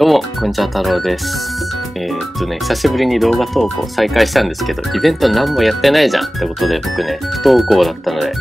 どうも、こんにちは、太郎です。えー、っとね、久しぶりに動画投稿再開したんですけど、イベント何もやってないじゃんってことで僕ね、不登校だったので、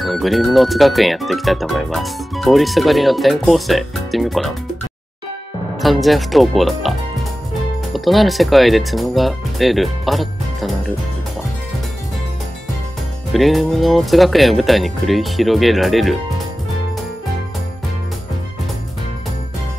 このグリムノーツ学園やっていきたいと思います。通りすがりの転校生、やってみようかな。完全不登校だった。異なる世界で紡がれる新たなる歌。グリムノーツ学園を舞台に繰り広げられる。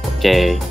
オッケー。あ、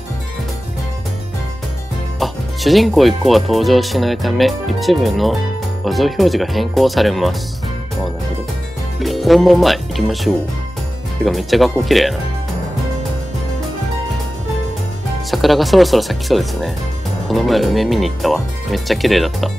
主人公一行は登場しないため、一部の画像表示が変更されます。ああ、なるほど。訪問前行きましょう。てかめっちゃ学校綺麗やな。桜がそろそろ咲きそうですね。この前梅見に行ったわ。めっちゃ綺麗だった。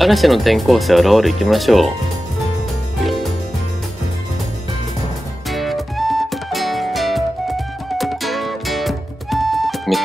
嵐の転校生はロール行きましょう。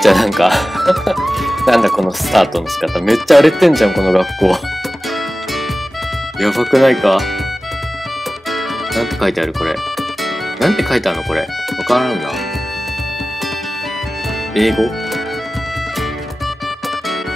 ちゃなんか なんだこのスタートの仕方。めっちゃ荒れてんじゃん、この学校。やばくないかなんて書いてあるこれ。なんて書いてあるのこれ。わからんな。英語？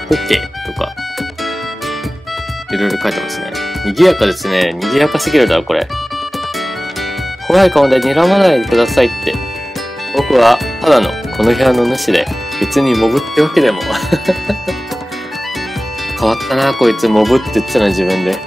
ポッケとか。いろいろ書いてますね。賑やかですね。賑やかすぎるだろ、これ。怖い顔で睨まないでくださいって。僕は、ただのこの部屋の主で、別にモブってわけでも。変わったな、こいつ。モブって言ってたの自分で。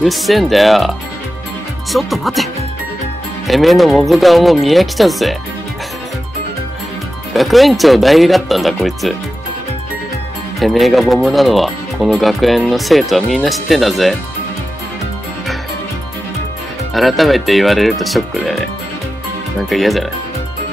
うっせえんだよ。ちょっと待っててめえのモブ顔も見飽きたぜ。学園長代理だったんだ、こいつ。てめえがボムなのは、この学園の生徒はみんな知ってんだぜ。改めて言われるとショックだよね。なんか嫌じゃない？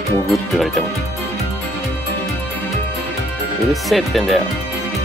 モブって言われても。うるせえってんだよ。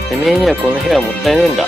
てめえにはこの部屋もったいねえんだ。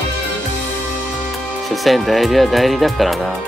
所詮代理は代理だからな。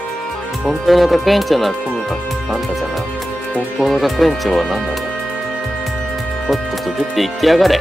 本当の学園長ならともかくあんたじゃな。本当の学園長は何なの？とっとと出て行きやがれ。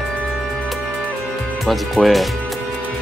マジ怖え。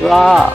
うわ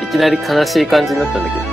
ぁ。いきなり悲しい感じになったんだけど。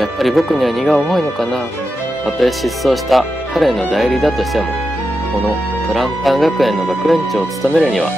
やっぱり僕には荷が重いのかな。たとえ失踪した彼の代理だとしても、このプランタン学園の学園長を務めるには、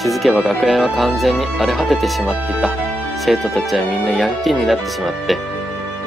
気づけば学園は完全に荒れ果ててしまっていた。生徒たちはみんなヤンキーになってしまって、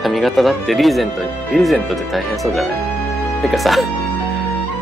髪型だってリーゼントに、リーゼントって大変そうじゃない？てかさ、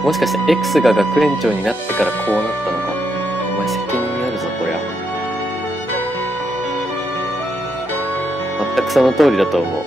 もしかして X が学園長になってからこその通りだと思う。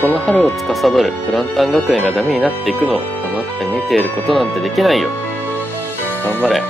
この春を司るプランタン学園がダメになっていくのを黙って見ていることなんてできないよ。頑張れ。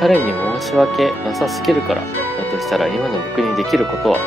彼に申し訳なさすぎるから、だとしたら今の僕にできることは、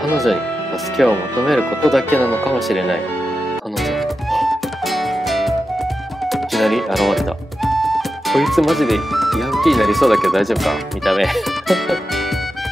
彼女に助けを求めることだけなのかもしれない。彼女。いきなり現れた。こいつマジでヤンキーになりそうだけど大丈夫か？見た目。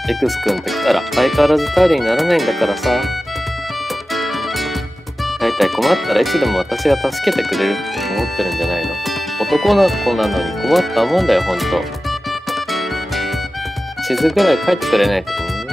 X 君と来たら相変わらず頼りにならないんだからさ。だいたい困ったらいつでも私が助けてくれるって思ってるんじゃないの？男の子なのに困ったもんだよ、ほんと。地図ぐらい書いてくれないと。んやっ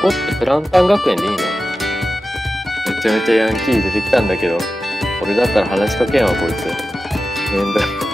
ここってプランタン学園でいいの？めちゃめちゃヤンキー出てきたんだけど、俺だったら話しかけんわ、こいつ。めんどい。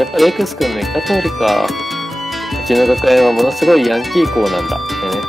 やっぱり X 君の言った通りか。うちの学園はものすごいヤンキー校なんだ。でね。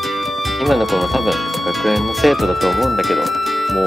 今の子も多分学園の生徒だと思うんだけど、もう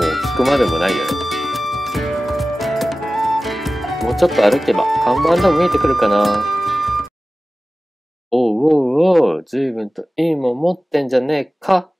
聞くまでもないよね。もうちょっと歩けば看板でも見えてくるかな。おうおうおう、随分といいもん持ってんじゃねえか。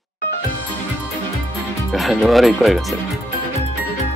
柄の悪い声がする。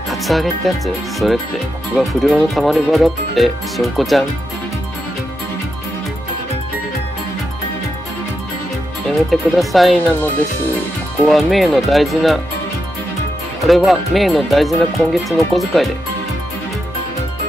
カツアゲってやつ？それって、ここが不良のたまり場だって証拠じゃん。やめてくださいなのです。ここは名の大事な、これは名の大事な今月のお小遣いで。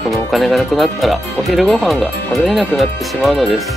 このお金がなくなったら、お昼ご飯が食べれなくなってしまうのです。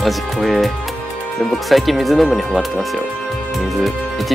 マジ怖え。で僕最近水飲むにハマってますよ。水、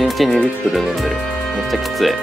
1日2リットル飲んでる。めっちゃきつい。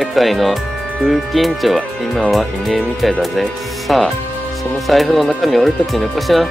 世界の風紀委員長は今はいねえみたいだぜ。さあ、その財布の中身俺たちに残しな。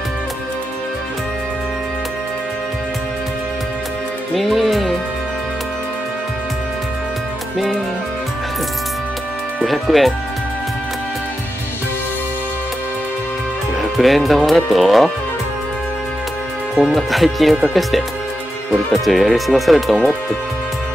めえ。めえ。500円。500円玉だと？こんな大金を隠して、俺たちをやり過ごせると思って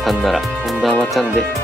たんなら、こんな甘ちゃんで。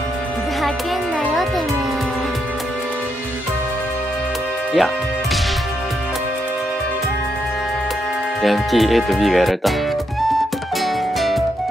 いや。ヤンキー A と B がやられた。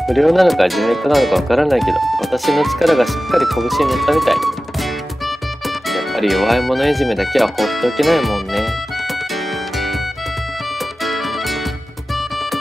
不良なのか地面なのかわからないけど、私の力がしっかり拳に乗ったみたい。やっぱり弱い者いじめだけは放っておけないもんね。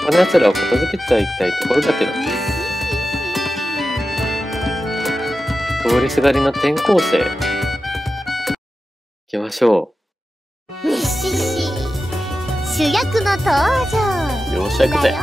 この奴らを片付けちゃいたいところだけど、通りすがりの転校生。行きましょえにしし主役の登場う。よっしゃ行くぜだよ。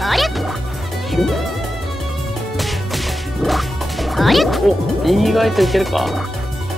あれ？あれお、意外といけるか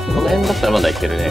この辺だったらまだいけるね。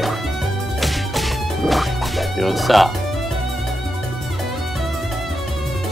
よっしゃ。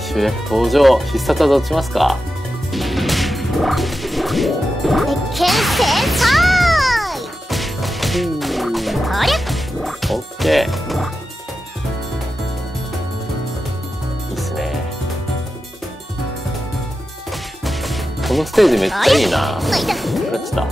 主役登場。必殺技落ちますか鉄拳制裁オッケー。このステージめっちゃいいな。抜いた勝ちた。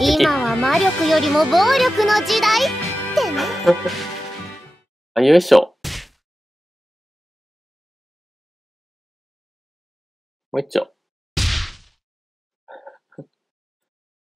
今は魔力よりも暴力の時代ってねあ、よいしょ。もう一丁。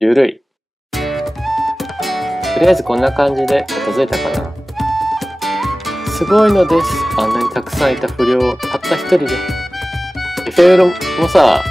ゆるい。とりあえずこんな感じで片付いたかな。すごいのです。あんなにたくさんいた不良をたった一人で。エフェロもさ、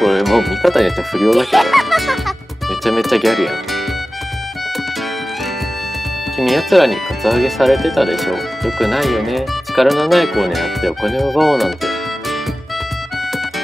これもう見方によっては不良だけど、めちゃめちゃギャルやん。君奴らにカツアゲされてたでしょよくないよね。力のない子を狙ってお金を奪おうなんて。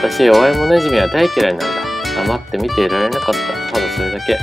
私、弱い者いじめは大嫌いなんだ。黙って見ていられなかった。ただそれだけ。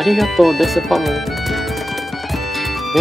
ありがとう、デスパム。メ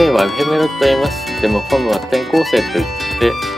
イはエフェメロと言います。でもパムは転校生と言っ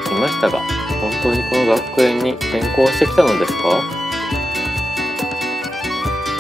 ていましたが、本当にこの学園に転校してきたのですか？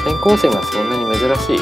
転校生がそんなに珍しい？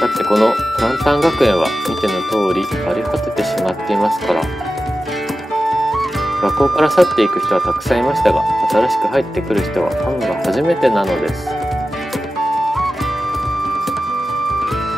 だってこのランタン学園は見ての通り荒れ果ててしまっていますから。学校から去っていく人はたくさんいましたが、新しく入ってくる人はファムが初めてなのです。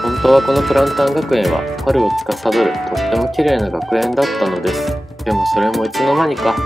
本当はこのプランタン学園は春を司るとっても綺麗な学園だったのです。でもそれもいつの間にか。フ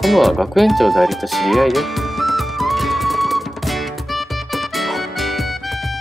ァムは学園長代理と知り合いで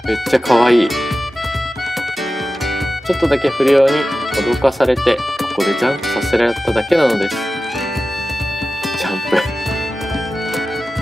めっちゃ可愛い。ちょっとだけ不良に脅かされて、ここでジャンプさせられただけなのです。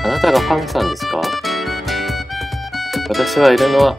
あなたがファムさんですか？私はいるのは、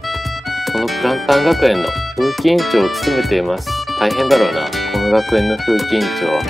このプランタン学園の風紀委員長を務めています。大変だろうな、この学園の風紀委員長は。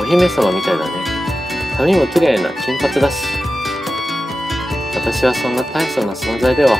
お姫様みたいだね。髪も綺麗な金髪だし。私はそんな大層な存在では。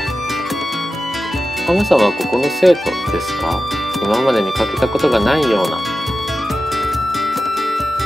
神様はここの生徒ですか？今まで見かけたことがないような。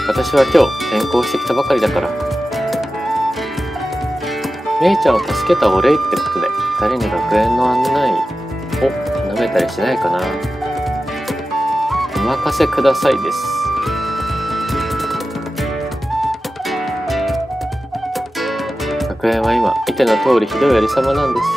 私は今日転校してきたばかりだから。メイちゃんを助けたお礼ってことで、誰に学園の案内を頼めたりしないかな。お任せくださいです。学園は今、見ての通りひどいありさまなんです。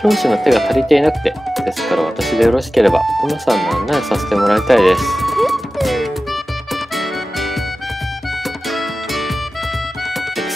教師の手が足りていなくて、ですから私でよろしければ、コマさんの案内させてもらいたいです。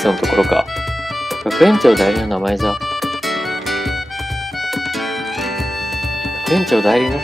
エキスのところか。学園長代理の名前じゃ。学園長代理の？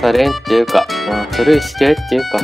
腐れんっていうか、まあ古い知り合いっていうか、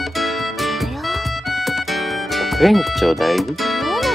学園長代理？どうな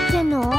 ってんの？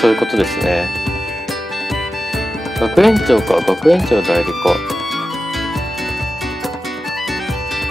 そういうことですね。学園長か、学園長代理か。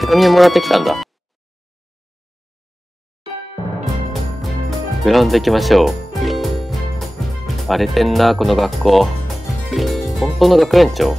手紙をもらってきたんだ。グラウンド行きましょう。荒れてんな、この学校。本当の学園長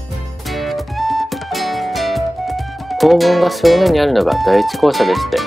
校門が正面にあるのが第一校舎でして、い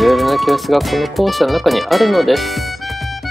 ろいろな教室がこの校舎の中にあるのです。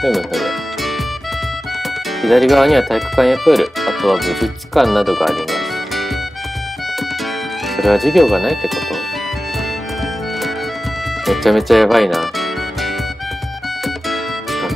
ふむふむ。左側には体育館やプール、あとは武術館などがあります。それは授業がないってこと？めちゃめちゃやばいな。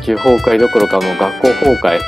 学級崩壊どころかもう学校崩壊。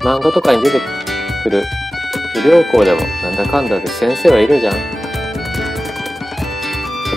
漫画とかに出てくる不良校でもなんだかんだで先生はいるじゃん。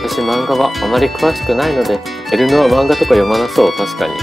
私漫画はあまり詳しくないので、エルノは漫画とか読まなそう、確かに。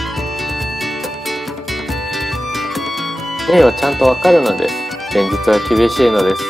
例はちゃんとわかるのです。現実は厳しいのです。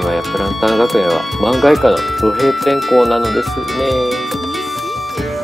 今やプランター学園は漫画以下の土平転校なのですね。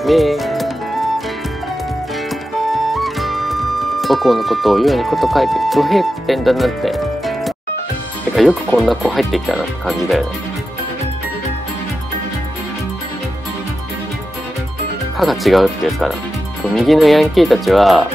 ねえ。母校のことを優にこと書いて土平転だなんて。てかよくこんな子入ってきたなって感じだよね。歯が違うってやつかな。右のヤンキーたちは、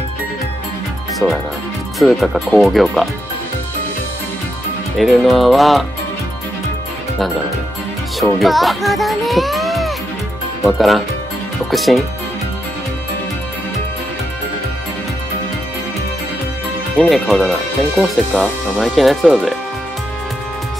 そうやな。通貨か工業か。エルノアは、なんだろうね。商業バか。わからん。特進見ねえ顔だな。転校生か？生意気なやつだぜ。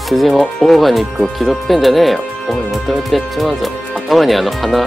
筋もオーガニックを気取ってんじゃねえよ。おい、まとめてやっちまうぞ。頭にあの花、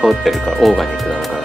通ってるからオーガニックなのかな。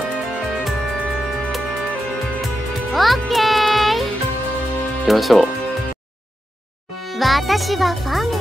オッケ行きましょう。ー私はファム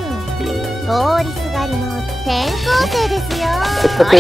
通りすがりの転校生ですよせっかく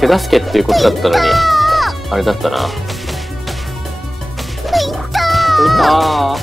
手助けっていうことだったのに、あれだったな。ピンいた。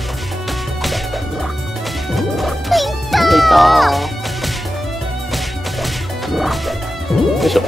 よいしょ。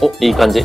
お、いい感じ。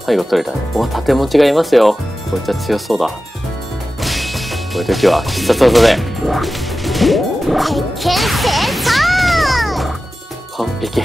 最後取れたね。お、縦持ちがいますよ。こいつは強そうだ。こういう時は必殺技で。完璧。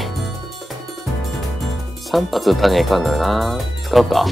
3発撃たねえかんのよな。使うか。鉄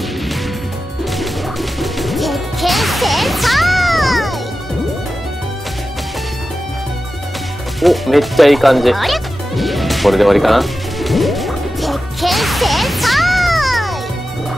拳戦お、めっちゃいい感じ。これで終わりかな。鉄拳戦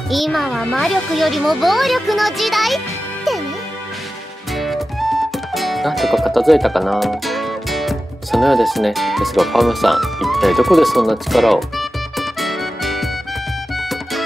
今は魔力よりも暴力の時代ってねなんとか片付いたかな。そのようですね。ですが、ファムさん、一体どこでそんな力を？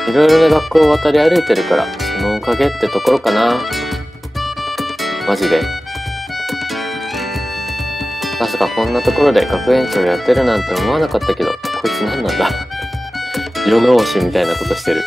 いろいろな学校を渡り歩いてるから、そのおかげってところかな。マジで。まさかこんなところで学園長やってるなんて思わなかったけど、こいつ何なんだ？世直しみたいなことしてる。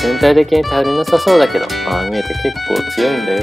全体的に頼りなさそうだけど、ああ見えて結構強いんだよ。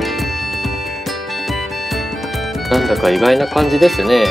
なんだか意外な感じですね。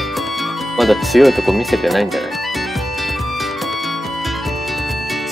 まだ強いとこ見せてないんじゃない？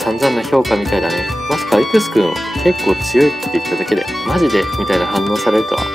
散々な評価みたいだね。まさかイクス君結構強いって言っただけで、マジでみたいな反応されるとは。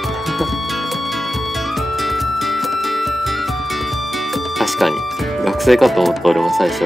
確かに、学生かと思った俺も最初。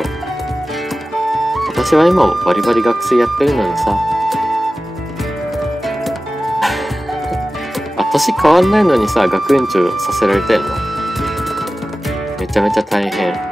私は今もバリバリ学生やってるのにさ。あ、年変わんないのにさ、学園長させられてんの？めちゃめちゃ大変。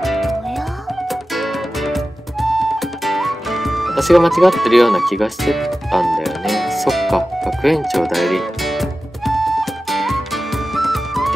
私が間違ってるような気がしてたんだよね。そっか、学園長代理。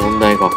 問題が。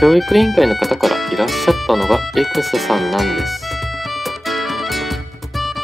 教育委員会の方からいらっしゃったのが X さんなんです。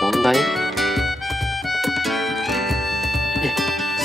問題？え、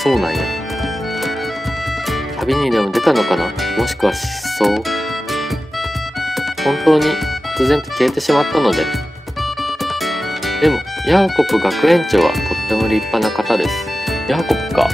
そうなんや。旅にでも出たのかな？もしくは失踪？本当に突然と消えてしまったので。でも、ヤーコプ学園長はとっても立派な方です。ヤーコプか。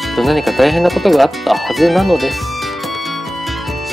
きっと何か大変なことがあったはずなのです。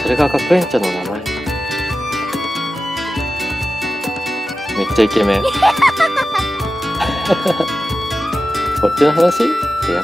それが学園長の名前。めっちゃイケメン。こっちの話ってや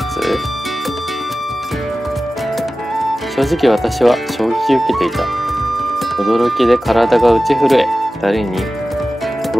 つ？正直私は衝撃受けていた。驚きで体が打ち震え、二人に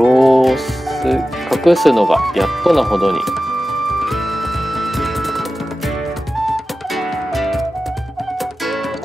殺す、隠すのがやっとなほどに。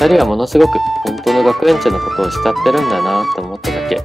二人はものすごく本当の学園長のことを慕ってるんだなと思っただけ。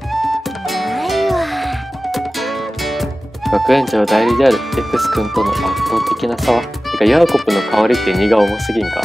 学園長代理である X 君との圧倒的な差は。てか、ヤーコプの代わりって荷が重すぎんか？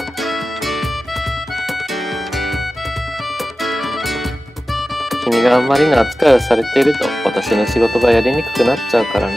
があんまりの扱いをされていると私の仕事がやりにくくなっちゃうからね。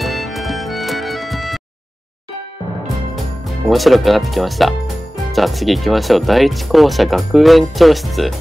面白くなってきました。じゃあ次行きましょう。第一校舎学園長室。